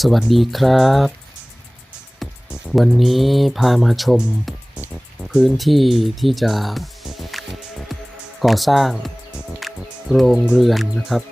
สวัสดีครับ วันนี้พามาชม พื้นที่ที่จะก่อสร้างโรงเรือนนะครับ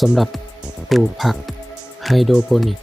สำหรับปลูกผักไฮโดรโปนิก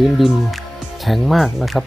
พื้นดินแข็งมากนะครับ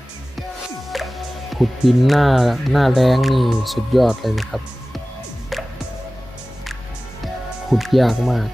ขุดดินหน้าหน้าแรงนี่สุดยอดเลยนะครับ ขุดยากมาก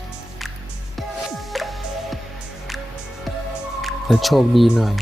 แต่โชคดีหน่อย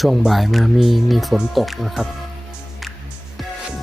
ช่วงบ่ายมามีมีฝนตกนะครับ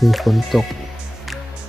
มีฝนตก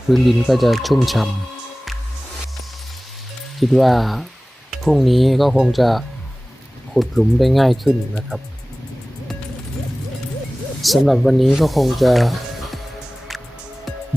พื้นดินก็จะชุ่มฉ่ำคิดว่าพรุ่งนี้ก็คงจะ ขุดหลุมได้ง่ายขึ้นนะครับสำหรับวันนี้ก็คงจะ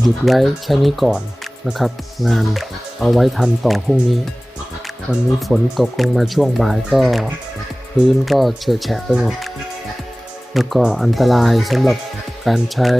หยุดไว้แค่นี้ก่อนนะครับ งานเอาไว้ทำต่อพรุ่งนี้ วันนี้ฝนตกลงมาช่วงบ่ายก็พื้นก็เฉอะแฉะไปหมด แล้วก็อันตรายสำหรับการใช้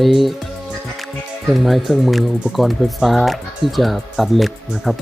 เครื่องไม้เครื่องมืออุปกรณ์ไฟฟ้าที่จะตัดเหล็กนะครับ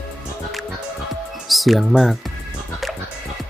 เสียงมาก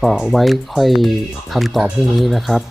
ก็ไว้ค่อยทำต่อพรุ่งนี้นะครับ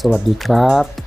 สวัสดีครับ